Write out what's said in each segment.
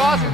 Oh!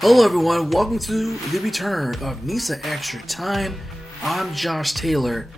Hello, everyone. Welcome to the return of Nisa Extra Time. I'm Josh Taylor,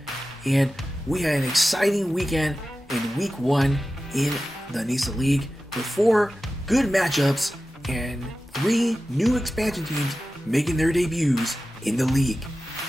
and we had an exciting weekend in week one in the NISA League with four good matchups and three new expansion teams making their debuts in the league.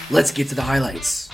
Let's get to the highlights.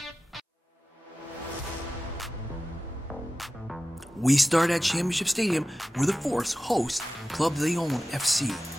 We start at Championship Stadium where the Force hosts Club Lyon FC.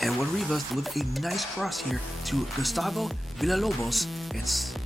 Edward Rivas delivered a nice cross here to Gustavo Villalobos and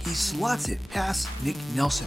he slots it past Nick Nelson.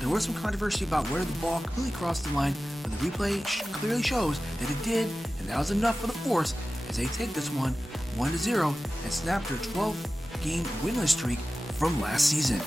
There was some controversy about where the ball clearly crossed the line, but the replay clearly shows that it did, and that was enough for the Force as they take this one 1 0 and snap their 12 game winless streak from last season.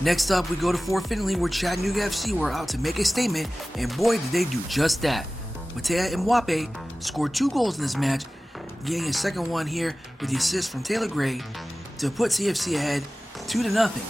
Next up, we go to Fort Finley, where Chattanooga FC were out to make a statement, and boy, did they do just that. Matea Mwape scored two goals in this match, getting a second one here with the assist from Taylor Gray to put CFC ahead 2 to nothing.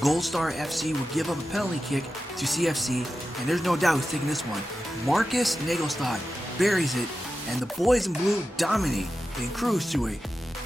Gold Star FC will give up a penalty kick to CFC, and there's no doubt who's taking this one. Markus Naglestad buries it, and the boys in blue dominate and cruise to a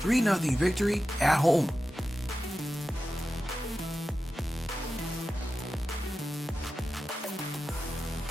3 0 victory at home.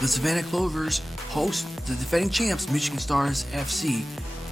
The Savannah Clovers host the defending champs Michigan Stars FC,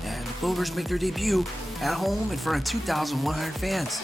and the Clovers make their debut at home in front of 2,100 fans.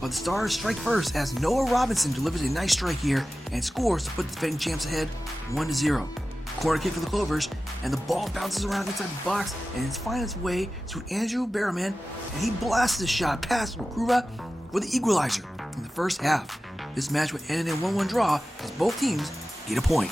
But the Stars strike first as Noah Robinson delivers a nice strike here and scores to put the defending champs ahead 1 0. Corner kick for the Clovers, and the ball bounces around inside the box and it's finds its way to Andrew Barrowman, and he blasts the shot past Makruva for the equalizer in the first half. This match would end in a 1 1 draw as both teams get a point.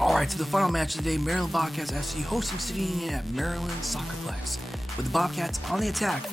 All right, to the final match of the day, Maryland Bobcats FC hosting City Union at Maryland Soccerplex. With the Bobcats on the attack,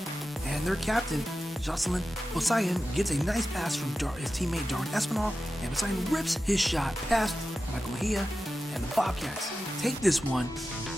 and their captain, Jocelyn Poseidon, gets a nice pass from Dar- his teammate Darwin Espinal, and Poseidon rips his shot past Michael Mejia, and the Bobcats take this one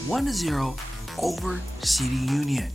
1 0 over City Union.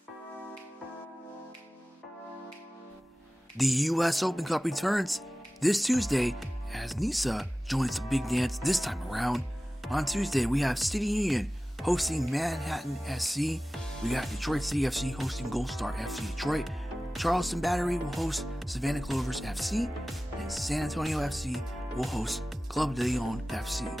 The U.S. Open Cup returns this Tuesday as Nisa joins the big dance this time around. On Tuesday, we have City Union hosting Manhattan SC. We got Detroit City FC hosting Gold Star FC Detroit. Charleston Battery will host Savannah Clovers FC, and San Antonio FC will host Club de Lyon FC.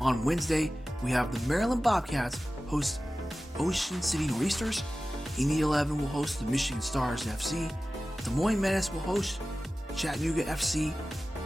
On Wednesday, we have the Maryland Bobcats host Ocean City Nor'easters. Indy 11 will host the Michigan Stars FC. Des Moines Menace will host Chattanooga FC,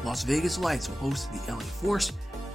Las Vegas Lights will host the LA Force,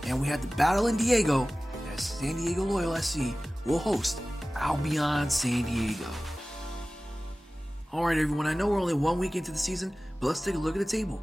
and we have the Battle in Diego as San Diego Loyal SC will host Albion San Diego. Alright, everyone, I know we're only one week into the season, but let's take a look at the table.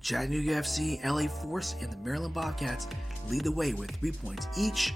Chattanooga FC, LA Force, and the Maryland Bobcats lead the way with three points each.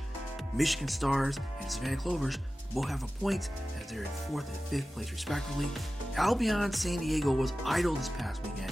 Michigan Stars and Savannah Clovers both have a point as they're in fourth and fifth place respectively. Albion San Diego was idle this past weekend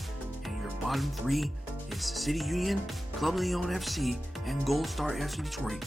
bottom three is City Union, Club Lyon FC, and Gold Star FC Detroit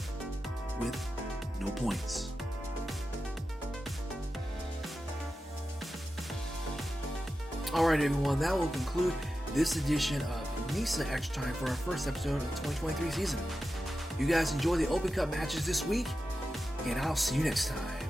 with no points. Alright, everyone, that will conclude this edition of NISA Extra Time for our first episode of the 2023 season. You guys enjoy the Open Cup matches this week, and I'll see you next time.